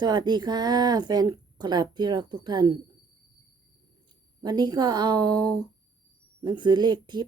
สวัสดีค่ะ แฟนคลับที่รักทุกท่าน วันนี้ก็เอาหนังสือเลขทิป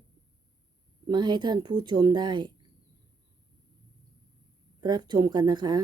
มาให้ท่านผู้ชมได้ รับชมกันนะคะ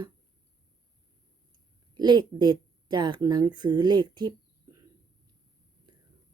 เลขเด็ดจากหนังสือเลขทิป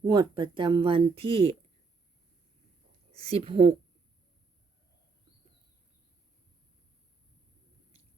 งวดประจำวันที่ 16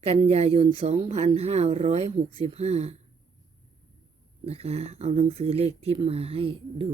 กันยายน 2565 นะคะ เอาหนังสือเลขทิปมาให้ดู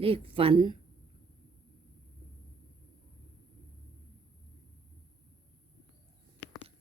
เลขฝัน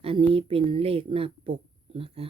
อันนี้เป็นเลขหน้าปกนะคะ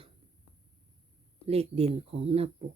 เลขเด่นของหน้าปก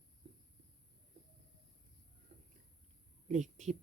เลขทิป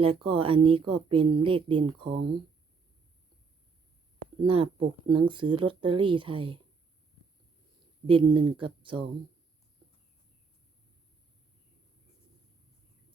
แล้วก็อันนี้ก็เป็นเลขเด่นของ หน้าปกหนังสือลอตเตอรี่ไทย เด่นหนึ่งกับสอง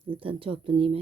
หรือท่านชอบตัวนี้ไหม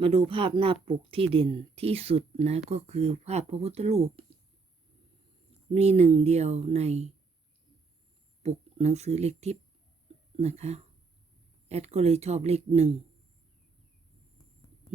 มาดูภาพหน้าปกที่เด่นที่สุดนะก็คือภาพพระพุทธรูป มีหนึ่งเดียวในปกหนังสือเลขทิปนะคะ ดก็เลยชอบเลขหนึ่ง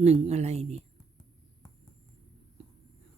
หนึ่งอะไรเนี่ย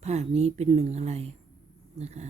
ภาพนี้เป็นหนึ่งอะไรนะคะ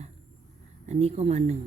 อันนี้ก็มาหนึ่ง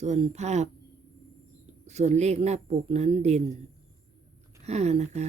ส่วนภาพ ส่วนเลขหน้าปกนั้นเด่นห้านะคะ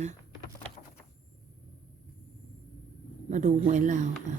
มาดูหวยลาวค่ะ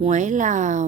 หวยลาว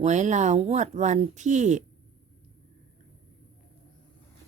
หวยลาวงวดวันที่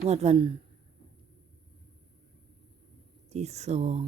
งวดวัน ที่สอง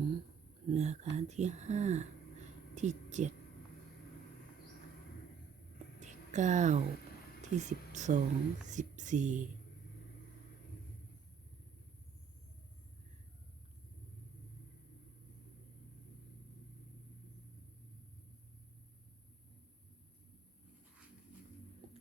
นะคะที่ห้าที่เจ็ดที่เก้าที่สิบสองสิบสี่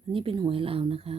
อันนี้เป็นหวยลาวนะคะ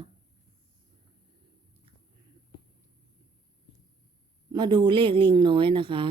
มาดูเลขลิงน้อยนะคะ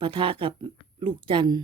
ปะทะกับลูกจันทร์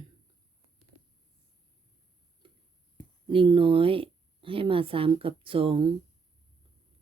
ลิงน้อยให้มาสามกับสอง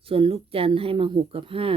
ส่วนลูกจันทร์ให้มาหกกับห้า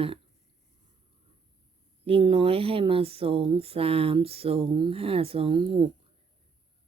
ลิงน้อยให้มาสองสามสองห้าสองหก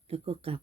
แล้วก็กลับ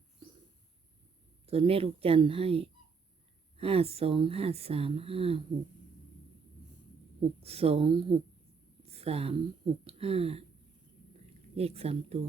ส่วนแม่ลูกจันให้ห้าสองห้าสามห้าหกหกสองหกสามหกห้าเลขสามตัว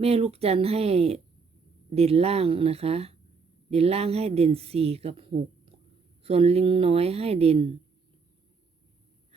แม่ลูกจันให้เด่นล่างนะคะ เด่นล่างให้เด่นสี่กับหกส่วนลิงน้อยให้เด่น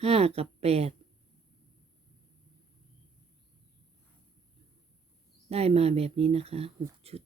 ห้ากับแปดได้มาแบบนี้นะคะหกชุด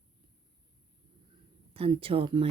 ท่านชอบไหม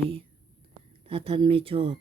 ถ้าท่านไม่ชอบ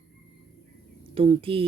ตรงที่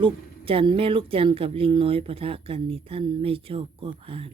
ลูกจันแม่ลูกจันกับลิงน้อยปะทะกันนี่ท่านไม่ชอบก็ผ่าน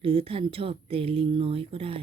หรือท่านชอบแต่ลิงน้อยก็ได้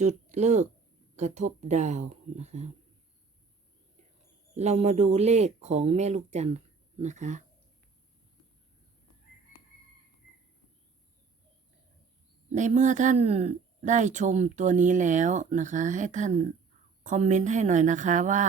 จุดเลิก กระทบดาวนะคะ เรามาดูเลขของแม่ลูกจันทร์นะคะ ในเมื่อท่านได้ชมตัวนี้แล้วนะคะ ให้ท่านคอมเมนต์ให้หน่อยนะคะว่า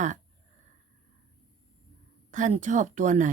ท่านชอบตัวไหน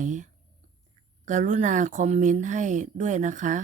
กรุณาคอมเมนต์ให้ด้วยนะคะ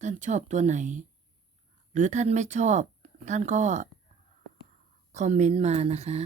ท่านชอบตัวไหน หรือท่านไม่ชอบ ท่านก็คอมเมนต์มานะคะ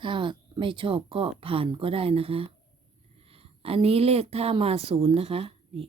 ถ้าไม่ชอบก็ผ่านก็ได้นะคะ อันนี้เลขถ้ามาศูนย์นะคะนี่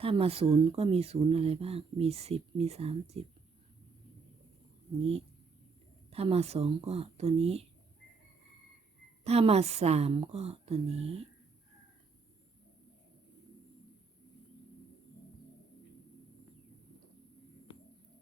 ถ้ามาศูนย์ก็มีศูนย์อะไรบ้าง มีสิบมีสามสิบนี้ ถ้ามาสองก็ตัวนี้ ถ้ามาสามก็ตัวนี้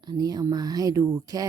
อันนี้เอามาให้ดูแค่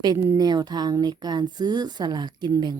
เป็นแนวทางในการซื้อสลากกินแบ่ง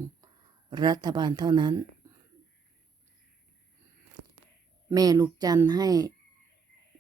รัฐบาลเท่านั้น แม่ลูกจันให้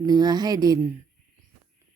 เนื้อให้เด่น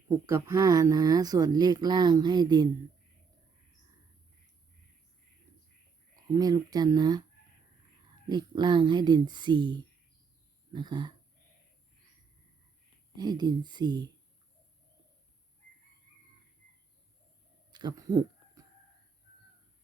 หกกับห้านะ ส่วนเลขล่างให้เด่น ของ แม่ลูกจันนะ เลขล่างให้เด่นสี่นะคะ ให้เด่นสี่กับหก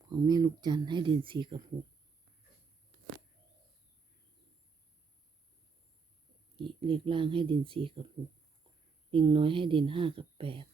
ของแม่ลูกจันให้เด่นสี่กับหกนี่เลขล่างให้เด่นสี่กับหกลิงน้อยให้เด่นห้ากับแปด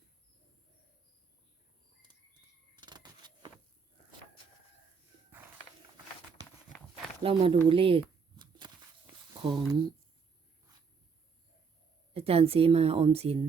เรามาดูเลขของ อาจารย์เสมาอมสิน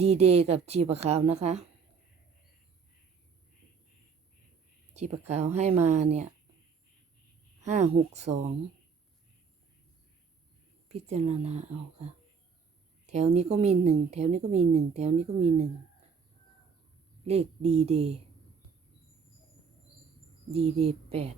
ดีเดย์กับชีปะขาวนะคะ ชีปะขาวให้มาเนี่ยห้าหกสองพิจารณาเอาค่ะ ถวนี้ก็มีหนึ่งแถวนี้ก็มีหนึ่งแถวนี้ก็มีหนึ่งเลขดีเดย์ดีเดย์แปด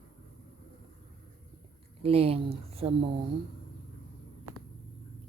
แรงสมอง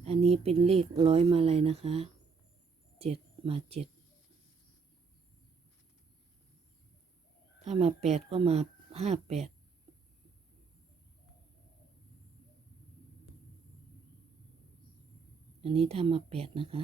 อันนี้เป็นเลขร้อยมาลัยนะคะเจ็ดมาเจ็ดถ้ามาแปดก็มาห้าแปด อันนี้ถ้ามาแปดนะคะ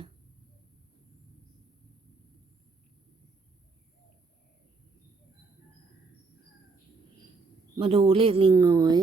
มาดูเลขลิงน้อย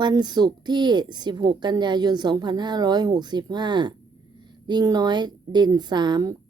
วันศุกร์ที่ 16 กันยายน 2565 ลิงน้อยเด่น 3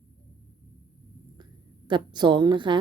กับ2นะคะ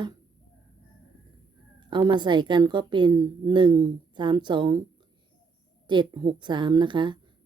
เอามาใส่กันก็เป็น1 3 2 7 6 3นะคะ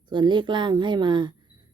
ส่วนเลขล่างให้มา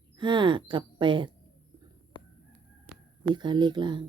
5กับ8นี่ค่ะเลขล่าง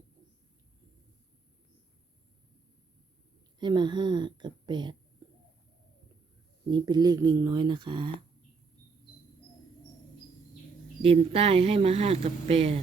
ให้มา5กับ8นี่เป็นเลขลิงน้อยนะคะ เด่นใต้ให้มาห้ากับแปด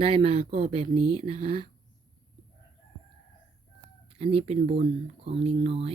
ได้มาก็แบบนี้นะคะ อันนี้เป็นบนของลิงน้อย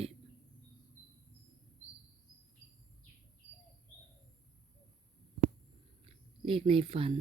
เลขในฝัน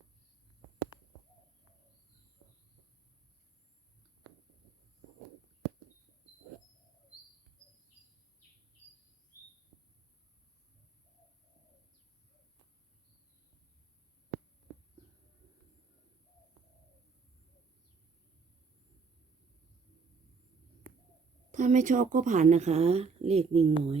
ถ้าไม่ชอบก็ผ่านนะคะ เลขลิงน้อย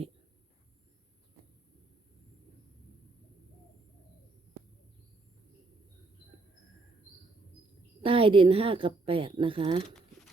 ใต้เด่นห้ากับแปดนะคะ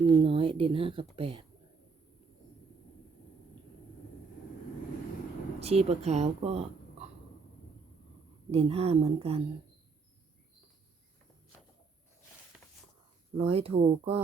ลิงน้อยเด่นห้ากับแปดชีปะขาวก็เด่นห้าเหมือนกัน ร้อยโทก็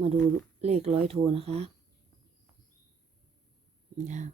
มาดูเลขร้อยโทนะคะนี่ค่ะ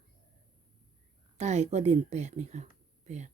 ใต้ก็เด่นแปดนี่ค่ะแปด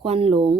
ควันหลง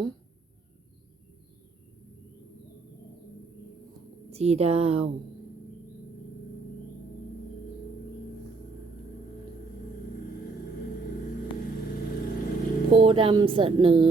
สีดาว โพดำเสนอ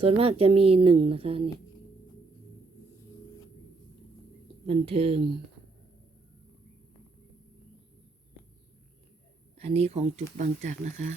ส่วนมากจะมีหนึ่งนะคะเนี่ย บันเทิง อันนี้ของจุกบางจากนะคะ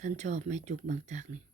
ท่านชอบไหมจุกบางจากเนี่ย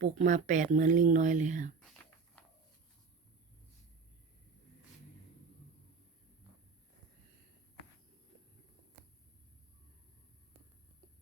ปลุกมาแปดเหมือนลิงน้อยเลยค่ะ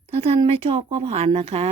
ถ้าท่านไม่ชอบก็ผ่านนะคะ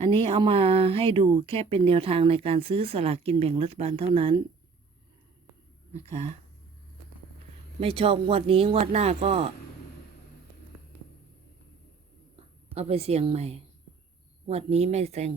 อันนี้เอามาให้ดูแค่เป็นแนวทางในการซื้อสลากกินแบ่งรัฐบาลเท่านั้นนะคะ ไม่ชอบงวดนี้งวดหน้าก็ เอาไปเสี่ยงใหม่ วดนี้ไม่แซง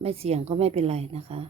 ไม่เสี่ยงก็ไม่เป็นไรนะคะ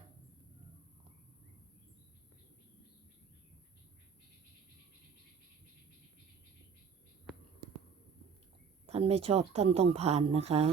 ท่านไม่ชอบท่านต้องผ่านนะคะ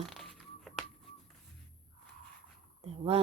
แต่ว่า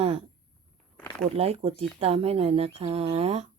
กดไลค์กดติดตามให้หน่อยนะคะ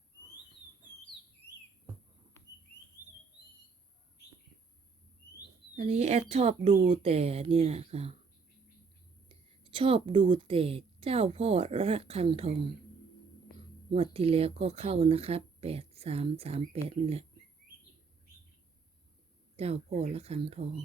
อันนี้แอดชอบดูแต่เนี่ยค่ะ ชอบดูแต่เจ้าพ่อระฆังทองงวดที่แล้วก็เข้านะคะแปดสามสามแปดนี่แหละ เจ้าพ่อระฆังทอง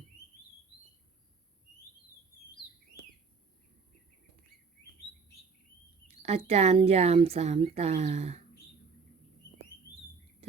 อาจารย์ยามสามตา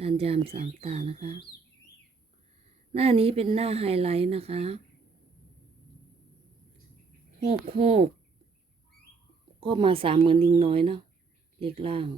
อาจารย์ยามสามตานะคะ หน้านี้เป็นหน้าไฮไลท์นะคะโฮกโฮกก็มาสามเหมือนลิงน้อยเนาะเล็กล่าง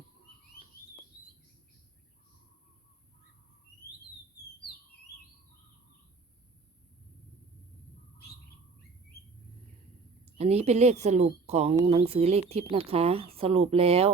อันนี้เป็นเลขสรุปของหนังสือเลขทิพย์นะคะ สรุปแล้ว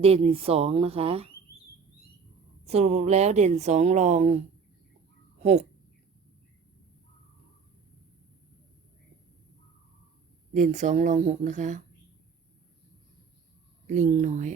เด่นสองนะคะ สรุปแล้วเด่นสองรองหกเด่นสองรองหกนะคะ ลิงน้อย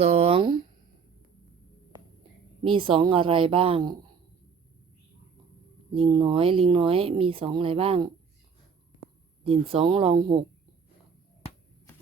สอง มีสองอะไรบ้าง ลิงน้อย ลิงน้อย มีสองอะไรบ้าง เด่นสองรองหก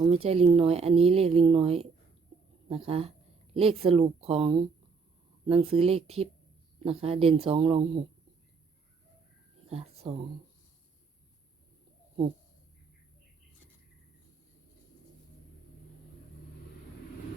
ไม่ใช่ลิงน้อย อันนี้เลขลิงน้อยนะคะ เลขสรุปของหนังสือเลขทิพย์นะคะ เด่นสองรองหกนะคะสองหก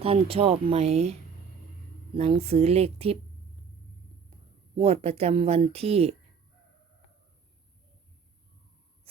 ท่านชอบไหม หนังสือเลขทิพย์งวดประจำวันที่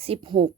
สิบหก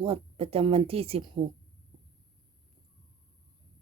งวดประจำวันที่สิบหก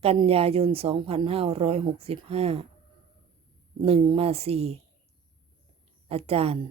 กันยายนสองพันห้าร้อยหกสิบห้าหนึ่งมาสี่อาจารย์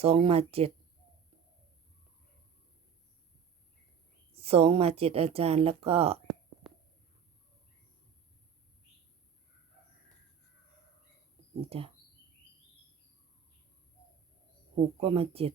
สองมาเจ็ดสองมาเจ็ดอาจารย์แล้วก็จ้ะหกก็มาเจ็ด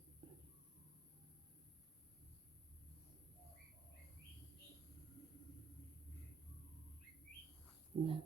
นะ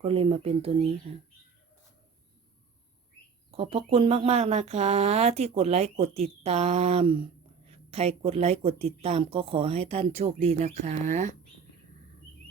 ก็เลยมาเป็นตัวนี้ค่ะ ขอบพระคุณมากๆนะคะ ที่กดไลค์กดติดตาม ใครกดไลค์กดติดตามก็ขอให้ท่านโชคดีนะคะ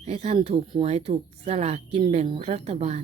ให้ท่านถูกหวยถูกสลากกินแบ่งรัฐบาล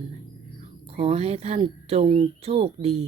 ขอให้ท่านจงโชคดี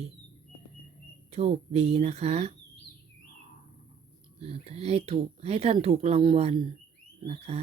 โชคดีนะคะให้ถูกให้ท่านถูกรางวัลนะคะ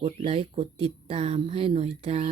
กดไลค์กดติดตามให้หน่อยจ้า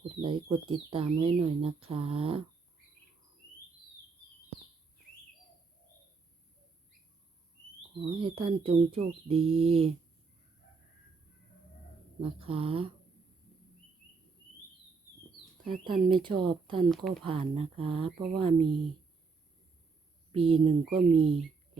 กดไลค์กดติดตามให้หน่อยนะคะขอให้ท่านจงโชคดีนะคะ ถ้าท่านไม่ชอบท่านก็ผ่านนะคะ เพราะว่ามี ปีหนึ่งก็มี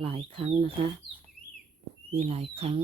หลายครั้งนะคะ มีหลายครั้ง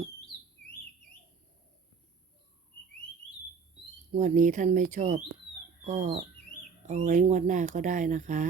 งวดนี้ท่านไม่ชอบก็เอาไว้งวดหน้าก็ได้นะคะ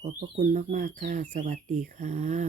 ขอบพระคุณมาก ๆ ค่ะ สวัสดีค่ะ